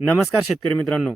नमस्कार शेतकरी मित्रांनो.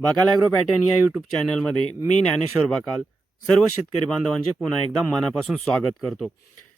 बाकाल ॲग्रो पॅटर्न या यूट्यूब चॅनलमध्ये मी ज्ञानेश्वर बाकाल. सर्व शेतकरी बांधवांचे पुन्हा एकदा मनापासून स्वागत करतो.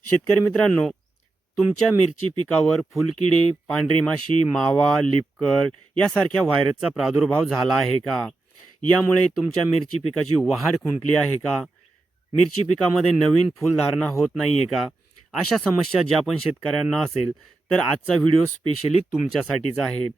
शेतकरी मित्रांनो तुमच्या मिरची पिकावर फुलकिडे पांढरी माशी मावा लिपकर यासारख्या व्हायरसचा प्रादुर्भाव झाला आहे का? यामुळे तुमच्या मिरची पिकाची वाढ खुंटली आहे का? मिरची पिकामध्ये नवीन फुलधारणा होत नाही आहे का? अशा समस्या ज्या पण शेतकऱ्यांना असेल तर आजचा व्हिडिओ स्पेशली तुमच्यासाठीच आहे.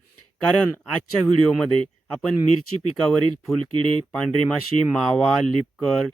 कारण आजच्या व्हिडिओमध्ये आपण मिरची पिकावरील फुलकिडे पांढरी माशी मावा लिपकर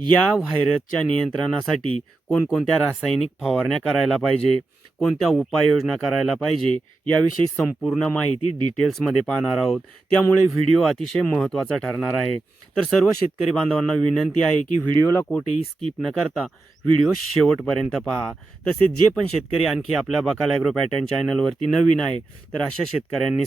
या व्हायरसच्या नियंत्रणासाठी कोणकोणत्या रासायनिक फवारण्या करायला पाहिजे? कोणत्या उपाययोजना करायला पाहिजे? याविषयी संपूर्ण माहिती डिटेल्समध्ये पाहणार आहोत. त्यामुळे व्हिडिओ अतिशय महत्त्वाचा ठरणार आहे. तर सर्व शेतकरी बांधवांना विनंती आहे की व्हिडिओला कोठेही स्किप न करता व्हिडिओ शेवटपर्यंत पहा. तसेच जे पण शेतकरी आणखी आपल्या बकाल ॲग्रो पॅटर्न चॅनलवरती नवीन आहे तर अशा शेतकऱ्यांनी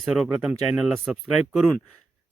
सर्वप्रथम चॅनलला सबस्क्राईब करून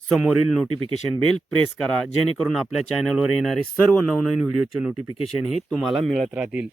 समोरील नोटिफिकेशन बेल प्रेस करा. जेणेकरून आपल्या चॅनलवर येणारे सर्व नवनवीन व्हिडिओचे नोटिफिकेशन हे तुम्हाला मिळत राहतील.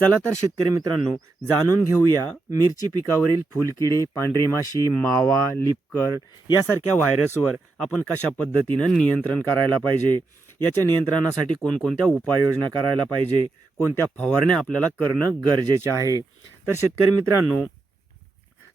चला तर शेतकरी मित्रांनो जाणून घेऊया मिरची पिकावरील फुलकिडे पांढरी माशी मावा लिपकर यासारख्या व्हायरसवर आपण कशा पद्धतीनं नियंत्रण करायला पाहिजे? याच्या नियंत्रणासाठी कोणकोणत्या उपाययोजना करायला पाहिजे? कोणत्या फवारण्या आपल्याला करणं गरजेचे आहे? तर शेतकरी मित्रांनो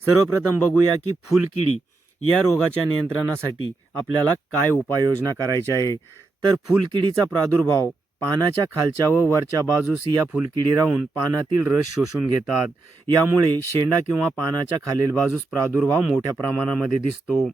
सर्वप्रथम बघूया की फुलकिडी या रोगाच्या नियंत्रणासाठी आपल्याला काय उपाययोजना करायची आहे? तर फुलकिडीचा प्रादुर्भाव पानाच्या खालच्या व वरच्या बाजूस या फुलकिडी राहून पानातील रस शोषून घेतात. यामुळे शेंडा किंवा पानाच्या खालील बाजूस प्रादुर्भाव मोठ्या प्रमाणामध्ये दिसतो.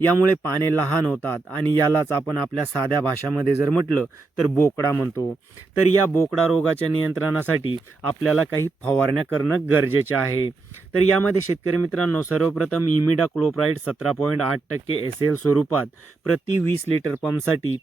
यामुळे पाने लहान होतात आणि यालाच आपण आपल्या साध्या भाषामध्ये जर म्हटलं तर बोकडा म्हणतो. तर या बोकडा रोगाच्या नियंत्रणासाठी आपल्याला काही फवारण्या करणं गरजेचे आहे. तर यामध्ये शेतकरी मित्रांनो सर्वप्रथम इमिडा क्लोप्राईड सतरा पॉईंट आठ टक्के एस एल स्वरूपात प्रति वीस लिटर पंपसाठी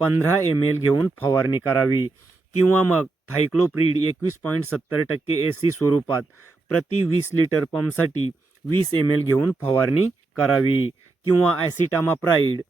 पंधरा एम एल घेऊन फवारणी करावी. किंवा मग थायक्लोप्रीड एकवीस पॉईंट सत्तर टक्के एस सी स्वरूपात प्रति वीस लिटर पंपसाठी वीस एम एल घेऊन फवारणी करावी. किंवा ॲसिटामाप्राईड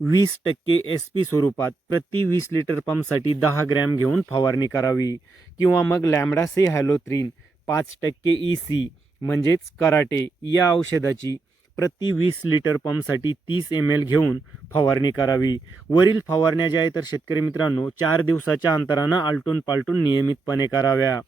वीस टक्के एस पी स्वरूपात प्रति वीस लिटर पंपसाठी दहा ग्रॅम घेऊन फवारणी करावी. किंवा मग लॅमडासे हॅलोथ्रीन पाच टक्के ई सी म्हणजेच कराटे या औषधाची प्रति वीस लिटर पंपसाठी तीस एम एल घेऊन फवारणी करावी. वरील फवारण्या ज्या आहेत तर शेतकरी मित्रांनो चार दिवसाच्या अंतरानं आलटून पालटून नियमितपणे कराव्या.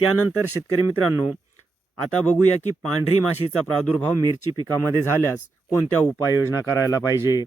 त्यानंतर शेतकरी मित्रांनो आता बघूया की पांढरी माशीचा प्रादुर्भाव मिरची पिकामध्ये झाल्यास कोणत्या उपाययोजना करायला पाहिजे?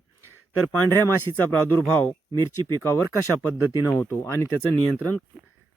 तर पांढऱ्या माशीचा प्रादुर्भाव मिरची पिकावर कशा पद्धतीनं होतो आणि त्याचं नियंत्रण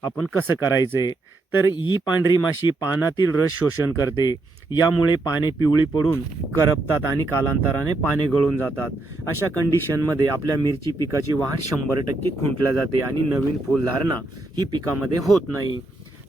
आपण कसं करायचं? तर ही पांढरी माशी पानातील रस शोषण करते. यामुळे पाने पिवळी पडून करपतात आणि कालांतराने पाने गळून जातात. अशा कंडिशनमध्ये आपल्या मिरची पिकाची वाढ शंभर टक्के खुंटल्या जाते आणि नवीन फुलधारणा ही पिकामध्ये होत नाही.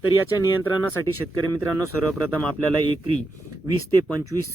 तर याच्या नियंत्रणासाठी शेतकरी मित्रांनो सर्वप्रथम आपल्याला एकरी वीस ते पंचवीस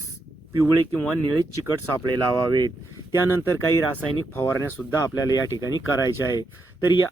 पिवळे किंवा निळे चिकट सापळे लावावेत. त्यानंतर काही रासायनिक फवारण्यासुद्धा आपल्याला या ठिकाणी करायच्या आहे तर या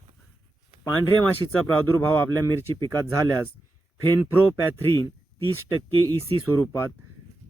पांढऱ्या माशीचा प्रादुर्भाव आपल्या मिरची पिकात झाल्यास फेनफ्रोपॅथ्रीन तीस टक्के ई सी स्वरूपात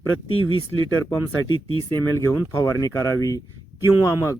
प्रति वीस लिटर पंपसाठी तीस एम एल घेऊन फवारणी करावी. किंवा मग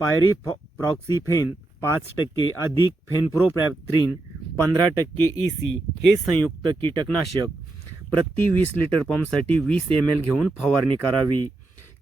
पायरी प्रॉक्सिफेन पाच टक्के अधिक फेनफ्रोपॅथ्रीन पंधरा टक्के ई सी हे संयुक्त कीटकनाशक प्रति वीस लिटर पंपसाठी वीस एम एल घेऊन फवारणी करावी.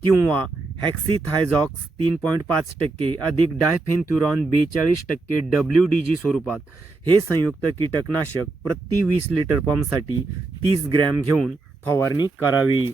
किंवा हॅक्सिथायझॉक्स तीन पॉईंट पाच टक्के अधिक डायफेन्थ्युरॉन बेचाळीस टक्के डब्ल्यू डी जी स्वरूपात. हे संयुक्त कीटकनाशक प्रति वीस लिटर पंपसाठी तीस ग्रॅम घेऊन फवारणी करावी.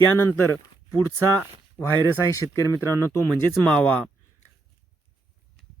त्यानंतर पुढचा व्हायरस आहे शेतकरी मित्रांनो तो म्हणजेच मावा.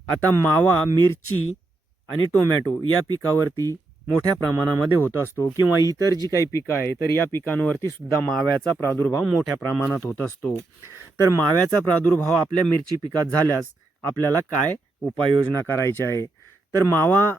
आता मावा मिरची आणि टोमॅटो या पिकावरती मोठ्या प्रमाणामध्ये होत असतो किंवा इतर जी काही पिकं आहे तर या पिकांवरती सुद्धा माव्याचा प्रादुर्भाव मोठ्या प्रमाणात होत असतो. तर माव्याचा प्रादुर्भाव आपल्या मिरची पिकात झाल्यास आपल्याला काय उपाययोजना करायची आहे? तर मावा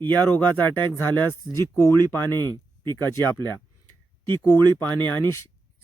या रोगाचा अटॅक झाल्यास जी कोवळी पाने पिकाची आपल्या ती कोवळी पाने आणि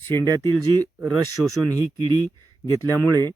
शेंड्यातील जी रस शोषून ही किडी घेतल्यामुळे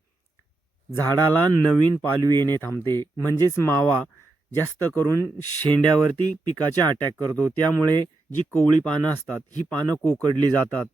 झाडाला नवीन पालवी येणे थांबते. म्हणजेच मावा जास्त करून शेंड्यावरती पिकाच्या अटॅक करतो. त्यामुळे जी कोवळी पानं असतात ही पानं कोकडली जातात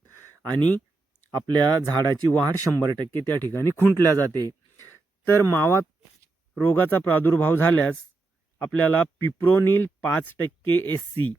आणि आपल्या झाडाची वाढ शंभर टक्के त्या ठिकाणी खुंटल्या जाते. तर मावात रोगाचा प्रादुर्भाव झाल्यास आपल्याला पिप्रोनिल पाच टक्के एस सी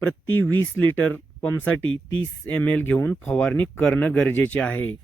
प्रति वीस लिटर पंपसाठी तीस एम एल घेऊन फवारणी करणं गरजेचे आहे.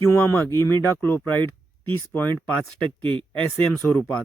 किंवा मग इमिडा क्लोप्राईड तीस पॉईंट पाच टक्के एस एम स्वरूपात.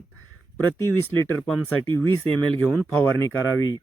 प्रति वीस लिटर पंपसाठी वीस एम एल घेऊन फवारणी करावी.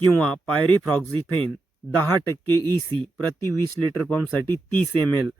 किंवा पायरीफ्रॉक्झिफेन दहा टक्के ई सी प्रति वीस लिटर पंपसाठी तीस एम एल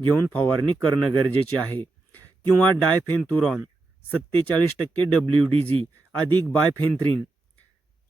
घेऊन फवारणी करणं गरजेचे आहे. किंवा डायफेन्थुरॉन सत्तेचाळीस टक्के डब्ल्यू डी जी अधिक बायफेन्थ्रिन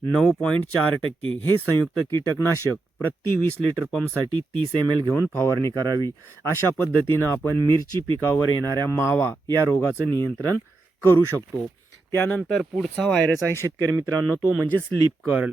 नऊ पॉईंट चार टक्के हे संयुक्त कीटकनाशक प्रति वीस लिटर पंपसाठी तीस एम एल घेऊन फवारणी करावी. अशा पद्धतीनं आपण मिरची पिकावर येणाऱ्या मावा या रोगाचं नियंत्रण करू शकतो. त्यानंतर पुढचा व्हायरस आहे शेतकरी मित्रांनो तो म्हणजे स्लीप कर्ल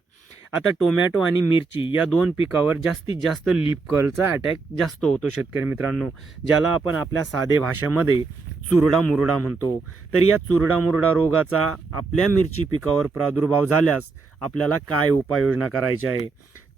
आता टोमॅटो आणि मिरची या दोन पिकावर जास्तीत जास्त लीप कर्लचा अटॅक जास्त होतो शेतकरी मित्रांनो ज्याला आपण आपल्या साधे भाषेमध्ये चुरडा मुरडा म्हणतो. तर या चुरडा मुरडा रोगाचा आपल्या मिरची पिकावर प्रादुर्भाव झाल्यास आपल्याला काय उपाययोजना करायची आहे?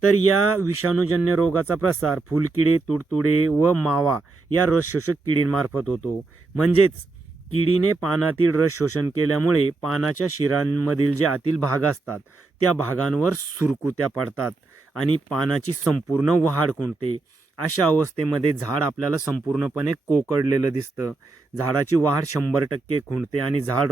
तर या विषाणूजन्य रोगाचा प्रसार फुलकिडे तुडतुडे व मावा या रस शोषक किडींमार्फत होतो. म्हणजेच किडीने पानातील रस शोषण केल्यामुळे पानाच्या शिरांमधील जे आतील भाग असतात त्या भागांवर सुरकुत्या पडतात आणि पानाची संपूर्ण वाढ खुंटते. अशा अवस्थेमध्ये झाड आपल्याला संपूर्णपणे कोकडलेलं दिसतं. झाडाची वाढ शंभर टक्के खुंटते आणि झाड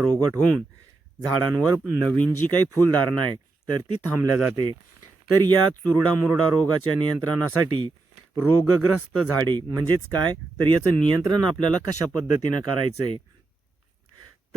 रोगट होऊन झाडांवर नवीन जी काही फुलधारणा आहे तर ती थांबल्या जाते. तर या चुरडामुरडा रोगाच्या नियंत्रणासाठी रोगग्रस्त झाडे म्हणजेच काय? तर याचं नियंत्रण आपल्याला कशा पद्धतीनं करायचं आहे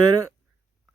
तर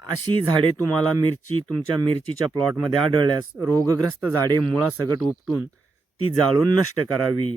अशी झाडे तुम्हाला मिरची तुमच्या मिरचीच्या प्लॉटमध्ये आढळल्यास रोगग्रस्त झाडे मुळासकट उपटून ती जाळून नष्ट करावी.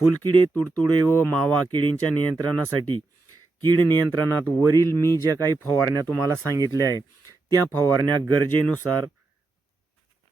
फुलकिडे तुडतुडे व मावा किडींच्या नियंत्रणासाठी कीड नियंत्रणात वरील मी ज्या काही फवारण्या तुम्हाला सांगितल्या आहे त्या फवारण्या गरजेनुसार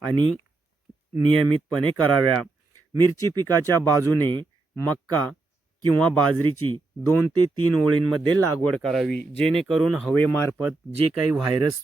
आणि नियमितपणे कराव्या. मिरची पिकाच्या बाजूने मक्का किंवा बाजरीची दोन ते तीन ओळींमध्ये लागवड करावी. जेणेकरून हवेमार्फत जे काही व्हायरस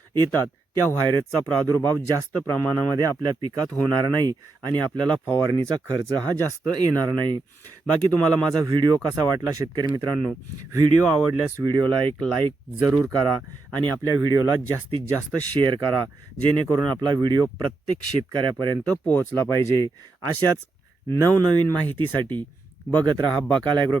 येतात त्या व्हायरसचा प्रादुर्भाव जास्त प्रमाणामध्ये आपल्या पिकात होणार नाही आणि आपल्याला फवारणीचा खर्च हा जास्त येणार नाही. बाकी तुम्हाला माझा व्हिडिओ कसा वाटला शेतकरी मित्रांनो? व्हिडिओ आवडल्यास व्हिडिओला एक लाईक जरूर करा आणि आपल्या व्हिडिओला जास्तीत जास्त शेअर करा जेणेकरून आपला व्हिडिओ प्रत्येक शेतकऱ्यापर्यंत पोहोचला पाहिजे. अशाच नवनवीन माहितीसाठी बघत रहा Bakal agro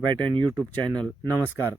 pattern YouTube channel. नमस्कार.